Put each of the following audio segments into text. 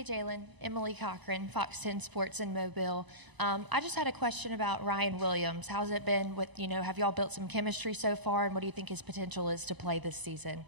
Hey, Jalen. Emily Cochran, Fox 10 Sports in Mobile. Um, I just had a question about Ryan Williams. How's it been with, you know, have y'all built some chemistry so far, and what do you think his potential is to play this season?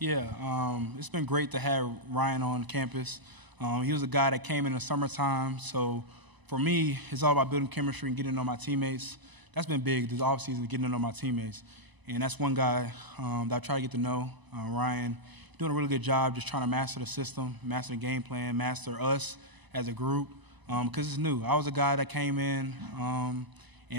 Yeah, um, it's been great to have Ryan on campus. Um, he was a guy that came in the summertime, so for me, it's all about building chemistry and getting to know my teammates. That's been big this offseason, getting to know my teammates. And that's one guy um, that I try to get to know, uh, Ryan doing a really good job just trying to master the system, master the game plan, master us as a group because um, it's new. I was a guy that came in um, and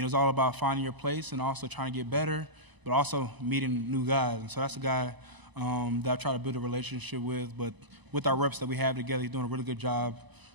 it was all about finding your place and also trying to get better, but also meeting new guys. And so that's a guy um, that I try to build a relationship with. But with our reps that we have together, he's doing a really good job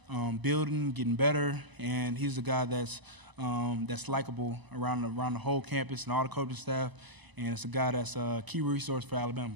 um, building, getting better, and he's a guy that's um, that's likable around around the whole campus and all the coaching staff. And it's a guy that's a key resource for Alabama.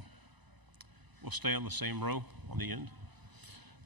We'll stay on the same row on the end.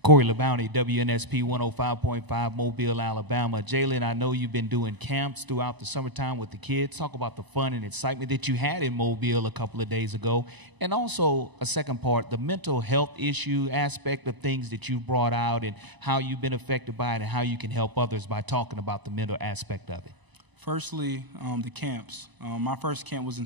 Corey LeBounty, WNSP 105.5, Mobile, Alabama. Jalen, I know you've been doing camps throughout the summertime with the kids. Talk about the fun and excitement that you had in Mobile a couple of days ago. And also, a second part, the mental health issue aspect of things that you brought out and how you've been affected by it and how you can help others by talking about the mental aspect of it. Firstly, um, the camps. Um, my first camp was in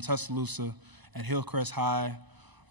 Tuscaloosa at Hillcrest High.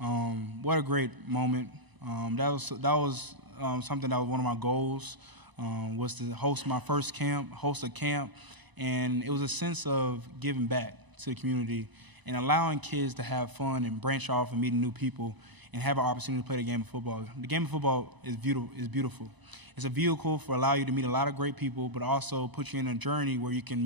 Um, what a great moment. Um, that was that was um, something that was one of my goals um, was to host my first camp, host a camp, and it was a sense of giving back to the community and allowing kids to have fun and branch off and meeting new people and have an opportunity to play the game of football. The game of football is beautiful. Is beautiful. It's a vehicle for allow you to meet a lot of great people, but also put you in a journey where you can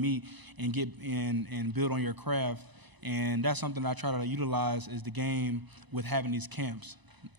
meet and get and, and build on your craft and that's something I try to utilize is the game with having these camps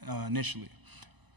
uh, initially.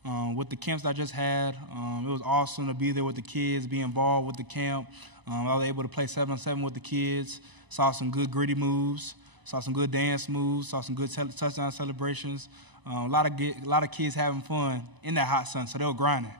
Um, with the camps I just had, um, it was awesome to be there with the kids, be involved with the camp. Um, I was able to play seven on seven with the kids, saw some good gritty moves, saw some good dance moves, saw some good touchdown celebrations. Uh, a lot of get, a lot of kids having fun in that hot sun, so they were grinding.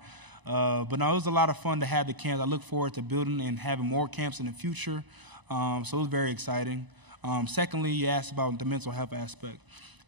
Uh, but no, it was a lot of fun to have the camps. I look forward to building and having more camps in the future. Um, so it was very exciting. Um, secondly, you asked about the mental health aspect.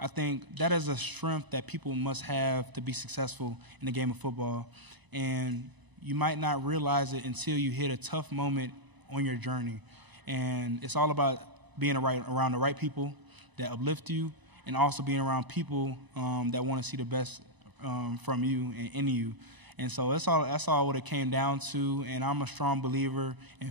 I think that is a strength that people must have to be successful in the game of football. And you might not realize it until you hit a tough moment on your journey. And it's all about being around the right people that uplift you and also being around people um, that want to see the best um, from you and in you. And so that's all, that's all what it came down to. And I'm a strong believer in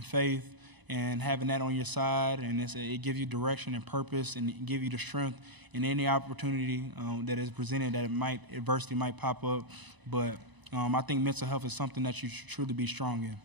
faith and having that on your side, and it gives you direction and purpose, and give you the strength in any opportunity um, that is presented that it might adversity might pop up. But um, I think mental health is something that you should truly be strong in.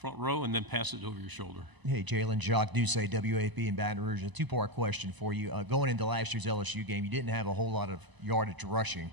Front row, and then pass it over your shoulder. Hey, Jalen, Jacques Doucet, WAP in Baton Rouge. A two-part question for you. Uh, going into last year's LSU game, you didn't have a whole lot of yardage rushing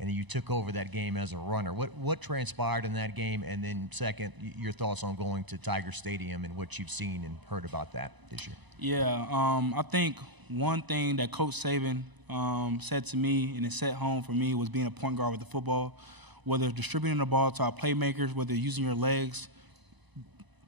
and you took over that game as a runner. What what transpired in that game? And then second, your thoughts on going to Tiger Stadium and what you've seen and heard about that this year. Yeah, um, I think one thing that Coach Saban um, said to me and it set home for me was being a point guard with the football, whether distributing the ball to our playmakers, whether using your legs,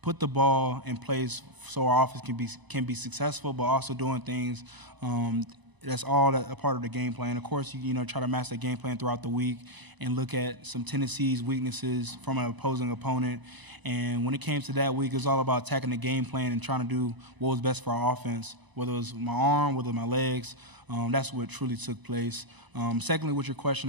put the ball in place so our offense can be can be successful, but also doing things um, that's all a part of the game plan. Of course, you you know try to master the game plan throughout the week and look at some tendencies, weaknesses from an opposing opponent. And when it came to that week, it was all about attacking the game plan and trying to do what was best for our offense, whether it was my arm, whether my legs. Um, that's what truly took place. Um, secondly, with your question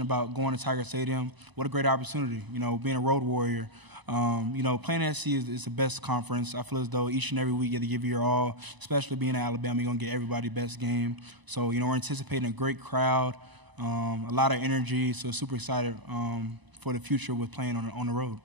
about going to Tiger Stadium, what a great opportunity. You know, being a road warrior. Um, you know, playing SC is, is, the best conference. I feel as though each and every week you have to give your all, especially being in Alabama, you're going to get everybody best game. So, you know, we're anticipating a great crowd, um, a lot of energy. So, super excited um, for the future with playing on, on the road.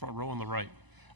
Front row on the right.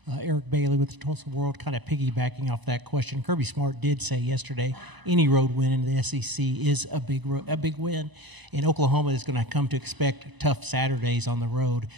Uh, Eric Bailey with the Tulsa World, kind of piggybacking off that question. Kirby Smart did say yesterday, any road win in the SEC is a big a big win, and Oklahoma is going to come to expect tough Saturdays on the road.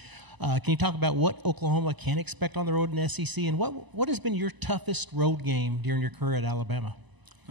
Uh, can you talk about what Oklahoma can expect on the road in SEC, and what what has been your toughest road game during your career at Alabama?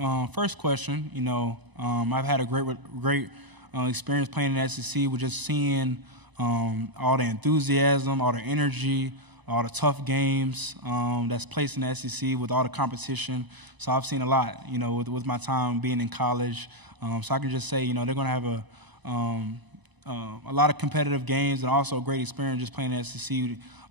Uh, first question, you know, um, I've had a great great uh, experience playing in SEC with just seeing um, all the enthusiasm, all the energy, all the tough games um, that's placed in the SEC with all the competition. So I've seen a lot, you know, with, with my time being in college. Um, so I can just say, you know, they're going to have a um, uh, a lot of competitive games and also a great experience just playing at SEC.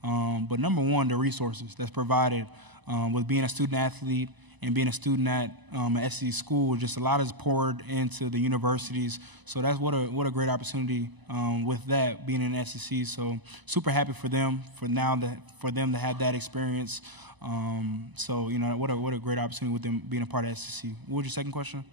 Um, but number one, the resources that's provided um, with being a student athlete and being a student at um, an SEC school, just a lot is poured into the universities. So that's what a what a great opportunity um, with that being in SEC. So super happy for them for now that for them to have that experience. Um, so you know what a what a great opportunity with them being a part of SEC. What was your second question?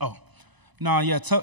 Oh, no, yeah, t-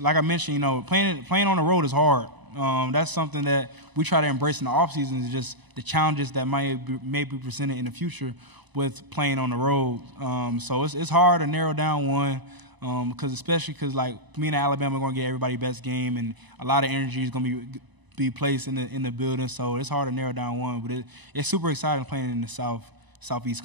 like I mentioned, you know, playing playing on the road is hard. Um, that's something that we try to embrace in the off season. Is just the challenges that might be, may be presented in the future with playing on the road. Um, so it's it's hard to narrow down one because um, especially because like me and Alabama are gonna get everybody best game and a lot of energy is gonna be be placed in the in the building. So it's hard to narrow down one, but it, it's super exciting playing in the South Southeast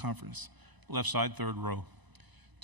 Conference. Left side, third row.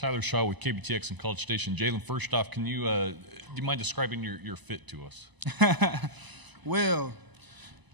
Tyler Shaw with KBTX and College Station. Jalen, first off, can you uh, do you mind describing your, your fit to us? well,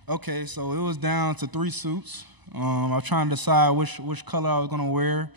okay, so it was down to three suits. Um, I was trying to decide which which color I was gonna wear.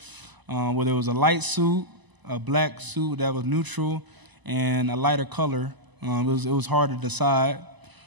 Um, whether it was a light suit, a black suit that was neutral, and a lighter color. Um, it was it was hard to decide.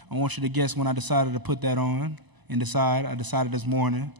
I want you to guess when I decided to put that on and decide. I decided this morning.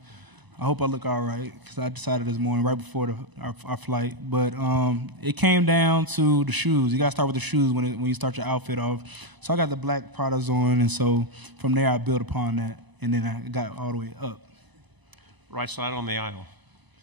I hope I look all right because I decided this morning right before the, our, our, flight. But um, it came down to the shoes. You got to start with the shoes when, it, when you start your outfit off. So I got the black Pradas on, and so from there I built upon that, and then I got all the way up. Right side on the aisle.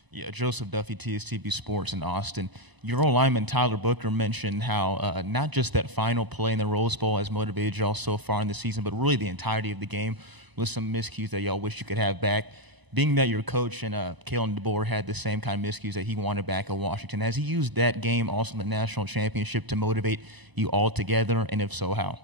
Yeah, Joseph Duffy, TSTV Sports in Austin. Your old lineman Tyler Booker mentioned how uh, not just that final play in the Rose Bowl has motivated y'all so far in the season, but really the entirety of the game with some miscues that y'all wish you could have back being that your coach and uh, Kalen DeBoer had the same kind of miscues that he wanted back at Washington, has he used that game also in the national championship to motivate you all together? And if so, how?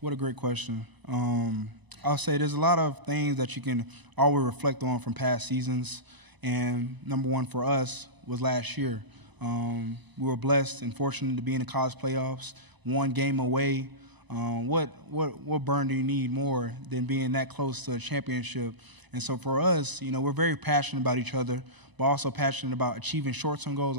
What a great question. Um, I'll say there's a lot of things that you can always reflect on from past seasons. And number one for us was last year. Um, we were blessed and fortunate to be in the college playoffs, one game away. Um, what what what burn do you need more than being that close to a championship? And so for us, you know, we're very passionate about each other, but also passionate about achieving short-term goals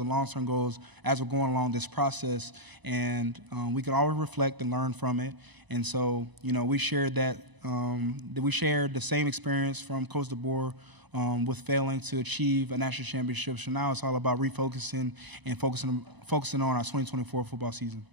and long-term goals as we're going along this process. And um, we can always reflect and learn from it. And so, you know, we shared that. Um, that we shared the same experience from Coach DeBoer um, with failing to achieve a national championship. So now it's all about refocusing and focusing focusing on our 2024 football season.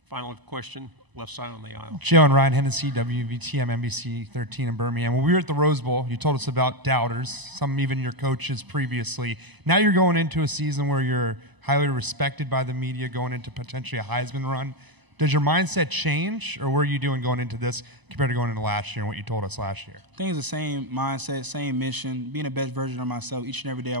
Final question left side on the aisle. Joe and Ryan Hennessy, WVTM NBC 13 in Birmingham. When we were at the Rose Bowl, you told us about doubters, some even your coaches previously. Now you're going into a season where you're highly respected by the media, going into potentially a Heisman run. Does your mindset change, or what are you doing going into this compared to going into last year and what you told us last year? I think it's the same mindset, same mission, being the best version of myself each and every day I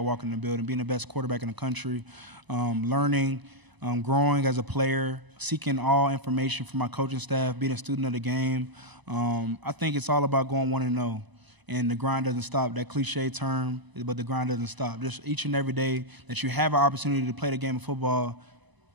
walk in the building, being the best quarterback in the country, um, learning – um, growing as a player, seeking all information from my coaching staff, being a student of the game. Um, I think it's all about going one and zero, oh. and the grind doesn't stop. That cliche term, but the grind doesn't stop. Just each and every day that you have an opportunity to play the game of football,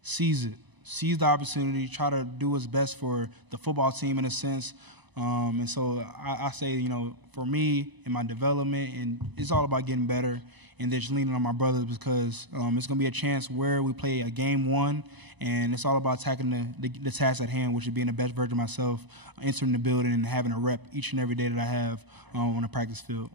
seize it. Seize the opportunity. Try to do what's best for the football team in a sense. Um, and so I, I say, you know, for me in my development, and it's all about getting better and just leaning on my brothers because um, it's going to be a chance where we play a game one, and it's all about tackling the, the, the, task at hand, which is being the best version of myself, entering the building and having a rep each and every day that I have um, on the practice field.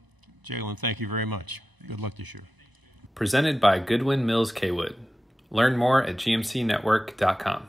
Jalen, thank you very much. Good luck this year. Presented by Goodwyn Mills Cawood. Learn more at gmcnetwork.com.